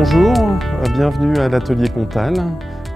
Bonjour, bienvenue à l'atelier Contal.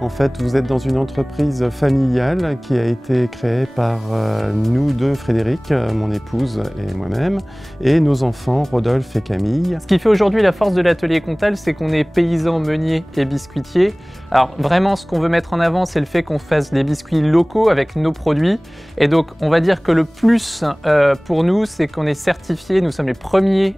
En fait, vous êtes dans une entreprise familiale qui a été créée par euh, nous deux, Frédéric, euh, mon épouse et moi-même, et nos enfants, Rodolphe et Camille. Ce qui fait aujourd'hui la force de l'atelier Comtal, c'est qu'on est paysans, meuniers et biscuitiers. Alors vraiment, ce qu'on veut mettre en avant, c'est le fait qu'on fasse des biscuits locaux avec nos produits. Et donc, on va dire que le plus euh, pour nous, c'est qu'on est certifié, nous sommes les premiers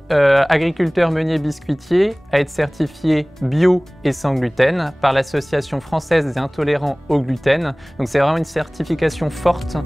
agriculteurs meuniers biscuitiers à être certifiés bio et sans gluten par l'association française des intolérants au gluten. Donc c'est vraiment une certification forte.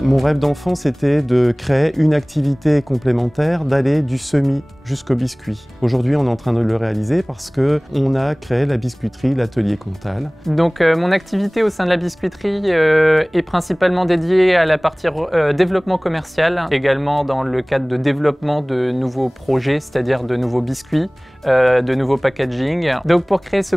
Mon rêve d'enfant, c'était de créer une activité complémentaire, d'aller du semis jusqu'au biscuit. Aujourd'hui, on est en train de le réaliser parce que on a créé la biscuiterie, l'atelier Comtal. Donc euh, mon activité au sein de la biscuiterie euh, est principalement dédiée à la partie euh, développement commercial, également dans le cadre de développement de nouveaux projets, c'est-à-dire de nouveaux biscuits, de nouveaux packaging. Donc pour créer ce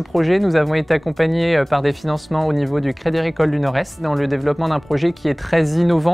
projet, nous avons été accompagnés par des financements au niveau du Crédit Agricole du Nord-Est dans le développement d'un projet qui est très innovant.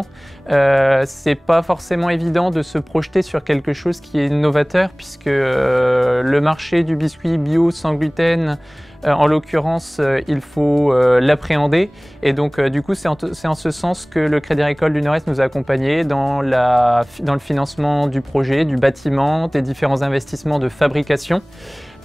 C'est pas forcément évident de se projeter sur quelque chose qui est innovateur puisque euh, le marché du biscuit bio sans gluten, euh, en l'occurrence, euh, il faut l'appréhender. Et donc, du coup, c'est en, ce sens que le Crédit Agricole du Nord-Est nous a accompagnés dans, dans le financement du projet, du bâtiment, des différents investissements de fabrication.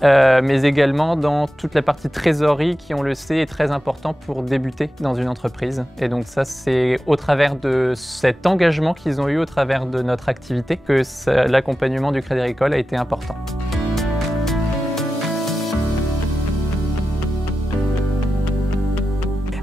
Mais également dans toute la partie trésorerie qui, on le sait, est très important pour débuter dans une entreprise. Et donc ça, c'est au travers de cet engagement qu'ils ont eu au travers de notre activité que l'accompagnement du Crédit Agricole a été important.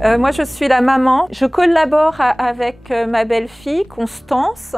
Euh, moi, je suis la maman. Je collabore avec euh, ma belle-fille, Constance,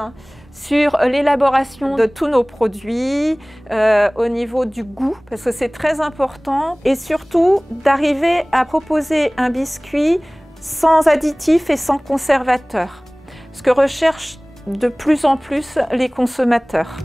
sur l'élaboration de tous nos produits, euh, au niveau du goût, parce que c'est très important, et surtout d'arriver à proposer un biscuit sans additifs et sans conservateurs, ce que recherchent de plus en plus les consommateurs.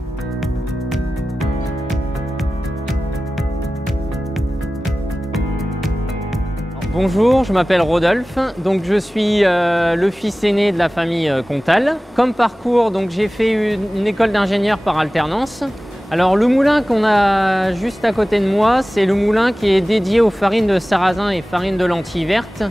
Bonjour, je m'appelle Rodolphe, donc je suis euh, le fils aîné de la famille euh, Comtal. Comme parcours, donc j'ai fait une, école d'ingénieur par alternance. Alors le moulin qu'on a juste à côté de moi, c'est le moulin qui est dédié aux farines de sarrasin et farines de lentilles vertes.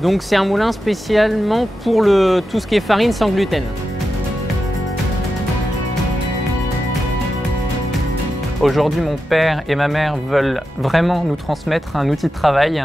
Donc c'est un moulin spécialement pour le, tout ce qui est farine sans gluten. Aujourd'hui, mon père et ma mère veulent vraiment nous transmettre un outil de travail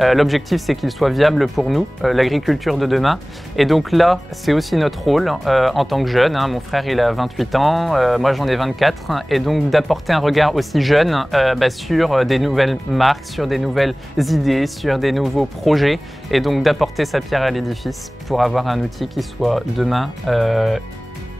euh, l'objectif, c'est qu'il soit viable pour nous, euh, l'agriculture de demain. Et donc là, c'est aussi notre rôle euh, en tant que jeune. Hein. Mon frère, il a 28 ans, moi j'en ai 24. Et donc d'apporter un regard aussi jeune bah, sur des nouvelles marques, sur des nouvelles idées, sur des nouveaux projets. Et donc d'apporter sa pierre à l'édifice pour avoir un outil qui soit demain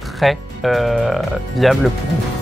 très viable pour nous.